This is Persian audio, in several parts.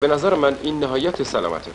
به نظر من این نهایت سلامته.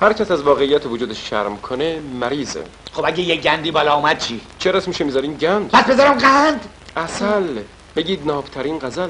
هر کس از واقعیت وجودش شرم کنه مریضه. خب اگه یه گندی بالا اومد چی؟ چرا اسمش می‌ذارین گند؟ پس بذارم قند! اصل. بگید نابترین غزل.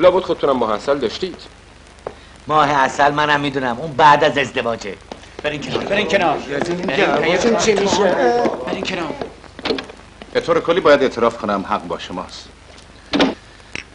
لابد خودتونم با اصل داشتید. ماه اصل منم می‌دونم. اون بعد از ازدواجه. برین کنار برین کنار. برین چی میشه؟ برین کنار. به طور کلی باید اعتراف کنم حق با شماست.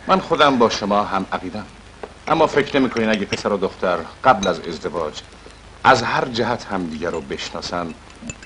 من خودم با شما هم عقیدم. اما فکر نمی کنین اگه پسر و دختر قبل از ازدواج از هر جهت همدیگر رو بشناسن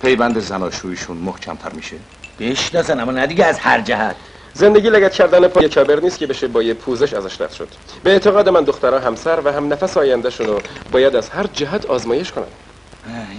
پیوند زناشویشون محکمتر میشه؟ بشناسن اما نه دیگه از هر جهت. زندگی لگت کردن پای کبر نیست که بشه با یه پوزش ازش رد شد. به اعتقاد من دخترها همسر و هم نفس آیندهشون رو باید از هر جهت آزمایش کنن.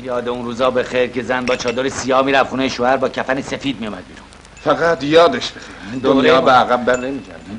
یاد اون روزا به خیر که زن با چادر سیاه می‌رفت خونه شوهر با کفن سفید میومد بیرون. فقط یادش بخیر. دوره دنیا ما- به عقب بر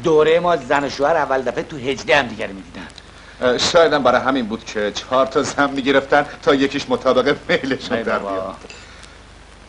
دوره ما زن و شوهر اول دفعه تو هجده هم دیگر می‌دیدن. شایدم برای همین بود که چهار تا زن می‌گرفتن تا یکیش مطابق میلشون در بیاد.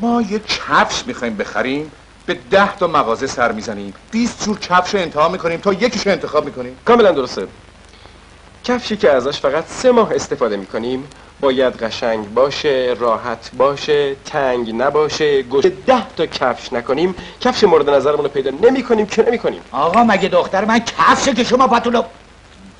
ما یه کفش می‌خوایم بخریم به ده تا مغازه سر می‌زنیم 20 جور کفش رو انتخاب می‌کنیم تا یکیش رو انتخاب می‌کنیم. کاملا درسته. کفشی که ازش فقط سه ماه استفاده می‌کنیم باید قشنگ باشه راحت باشه تنگ نباشه گوشه ده تا کفش نکنیم. کفش مورد نظرمون رو پیدا نمی کنیم که نمی کنیم آقا مگه دختر من کفشه که شما پاتونو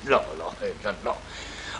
لا لا الله.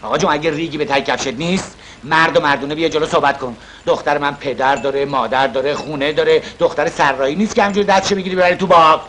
آقا جون اگه ریگی به تای کفشت نیست مرد و مردونه بیا جلو صحبت کن. دختر من پدر داره مادر داره خونه داره. دختر سرایی نیست که همجور دستشو بگیری ببری تو باغ.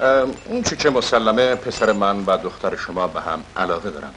اون چی که مسلمه پسر من و دختر شما به هم علاقه دارم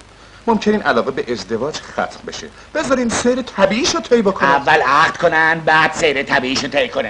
ممکن این علاقه به ازدواج ختم بشه. بذارین سیر طبیعیش رو طی بکنه اول عقد کنن بعد سیر طبیعیشو طی کنه